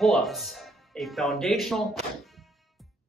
Pull-ups, a foundational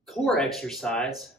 core exercise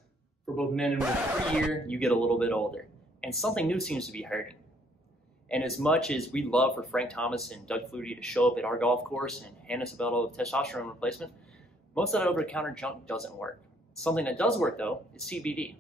for both men and women. Every year you get a little bit older and something new seems to be hurting. And as much as we love for Frank Thomas and Doug Flutie to show up at our golf course and hand us a bottle of testosterone replacement, most of that over-the-counter junk doesn't work. Something that does work though is CBD.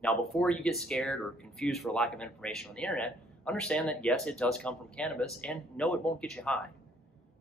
Now before you get scared or confused for lack of information on the internet, understand that yes, it does come from cannabis and no, it won't get you high.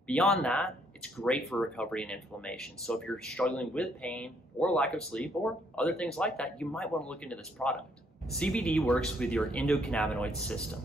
Beyond that, it's great for recovery and inflammation. So if you're struggling with pain or lack of sleep or other things like that, you might want to look into this product. CBD works with your endocannabinoid system,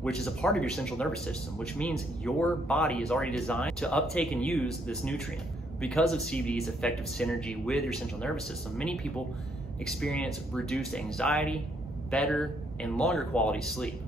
which is a part of your central nervous system, which means your body is already designed to uptake and use this nutrient. Because of CBD's effective synergy with your central nervous system, many people experience reduced anxiety, better, and longer quality sleep.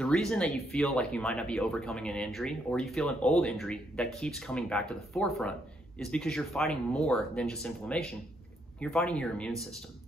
The reason that you feel like you might not be overcoming an injury or you feel an old injury that keeps coming back to the forefront is because you're fighting more than just inflammation. You're fighting your immune system.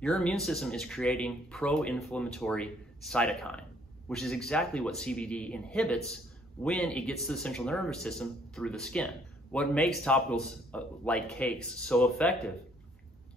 Your immune system is creating pro-inflammatory cytokine, which is exactly what CBD inhibits when it gets to the central nervous system through the skin. What makes topicals uh, like CAEX so effective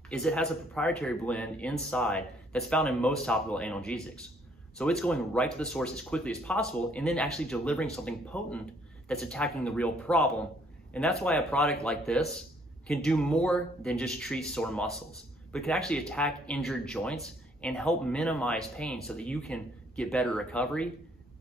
is it has a proprietary blend inside that's found in most topical analgesics. So it's going right to the source as quickly as possible and then actually delivering something potent that's attacking the real problem. And that's why a product like this can do more than just treat sore muscles but can actually attack injured joints and help minimize pain so that you can get better recovery,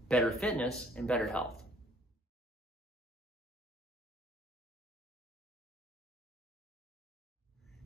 better fitness, and better health.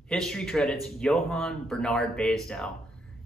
History credits Johann Bernhard Basedow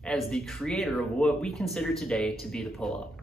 as the creator of what we consider today to be the pull-up.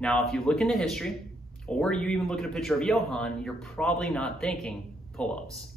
Now, if you look into history, or you even look at a picture of Johann, you're probably not thinking pull-ups.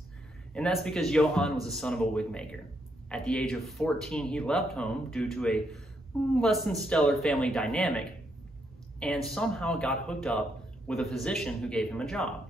And that's because Johann was the son of a wig maker. At the age of 14, he left home due to a less than stellar family dynamic and somehow got hooked up with a physician who gave him a job.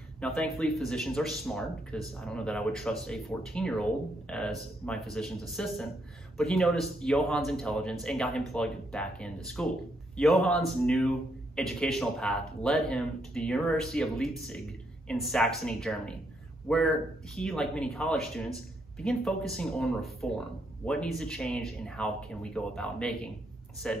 Now, thankfully, physicians are smart because I don't know that I would trust a 14 year old as my physician's assistant, but he noticed Johann's intelligence and got him plugged back into school. Johann's new educational path led him to the University of Leipzig in Saxony, Germany, where he, like many college students, began focusing on reform. What needs to change and how can we go about making said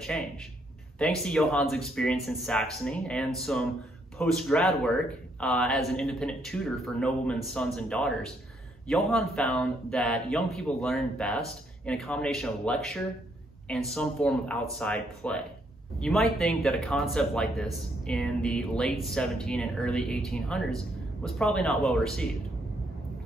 change? Thanks to Johann's experience in Saxony and some post-grad work uh, as an independent tutor for noblemen's sons and daughters, Johann found that young people learn best in a combination of lecture and some form of outside play. You might think that a concept like this in the late 17 and early 1800s was probably not well received.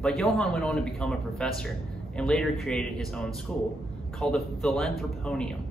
But Johann went on to become a professor and later created his own school called the Philanthropinum.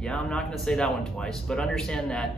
Yeah, I'm not going to say that one twice, but understand that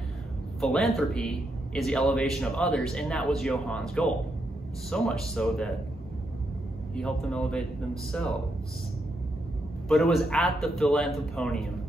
philanthropy is the elevation of others, and that was Johann's goal. So much so that he helped them elevate themselves. But it was at the Philanthropinum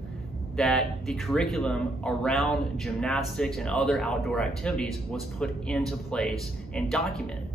that the curriculum around gymnastics and other outdoor activities was put into place and documented.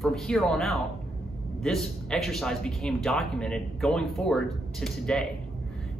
From here on out, this exercise became documented going forward to today.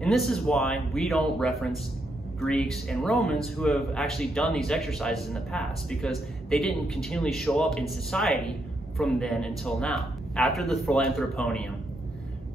And this is why we don't reference Greeks and Romans who have actually done these exercises in the past because they didn't continually show up in society from then until now. After the Philanthropinum,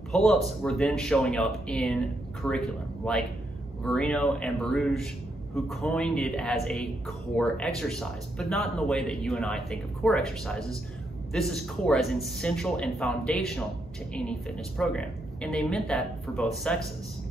pull-ups were then showing up in curriculum like Virino and Baruch who coined it as a core exercise, but not in the way that you and I think of core exercises, this is core as in central and foundational to any fitness program. And they meant that for both sexes.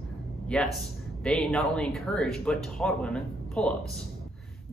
Yes, they not only encouraged but taught women pull-ups.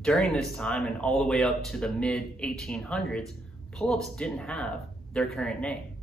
During this time and all the way up to the mid 1800s, pull-ups didn't have their current name.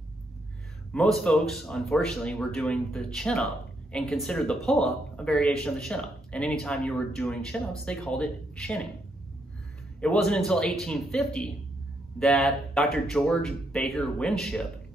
Most folks, unfortunately, were doing the chin-up and considered the pull-up a variation of the chin-up. And anytime you were doing chin-ups, they called it chinning. It wasn't until 1850 that Dr. George Barker Windship,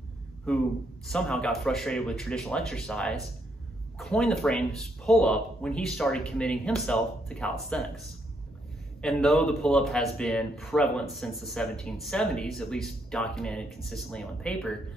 who somehow got frustrated with traditional exercise, coined the phrase pull up when he started committing himself to calisthenics. And though the pull up has been prevalent since the 1770s, at least documented consistently on paper,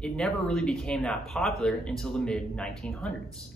it never really became that popular until the mid 1900s.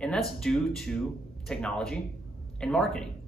And that's due to technology and marketing.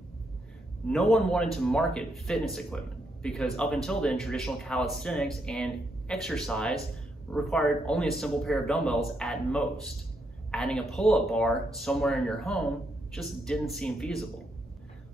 No one wanted to market fitness equipment because up until then, traditional calisthenics and exercise required only a simple pair of dumbbells at most. Adding a pull-up bar somewhere in your home just didn't seem feasible.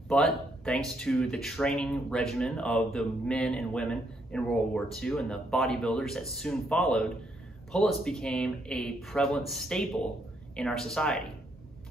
But thanks to the training regimen of the men and women in World War II and the bodybuilders that soon followed, pull-ups became a prevalent staple in our society.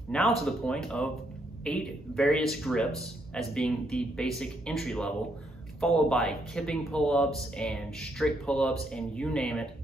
Now to the point of eight various grips as being the basic entry level, followed by kipping pull-ups and strict pull-ups and you name it,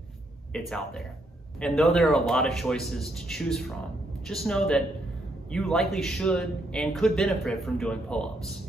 it's out there. And though there are a lot of choices to choose from, just know that you likely should and could benefit from doing pull-ups.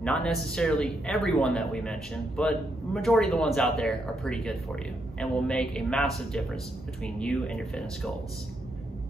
Not necessarily everyone that we mentioned, but majority of the ones out there are pretty good for you and will make a massive difference between you and your fitness goals.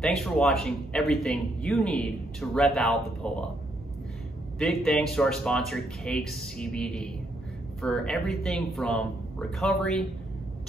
Thanks for watching everything you need to rep out the pull-up. Big thanks to our sponsor, CAEX CBD, for everything from recovery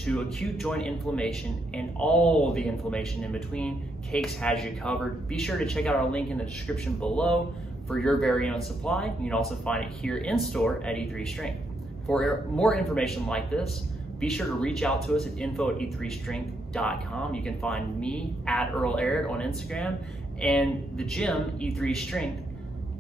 to acute joint inflammation and all the inflammation in between, CAEX has you covered. Be sure to check out our link in the description below for your very own supply. You can also find it here in store at E3 Strength. For more information like this, be sure to reach out to us at info at e3strength.com. You can find me at Earl Ehret on Instagram and the gym E3 Strength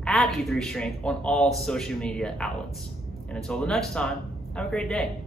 at E3 Strength on all social media outlets. And until the next time, have a great day.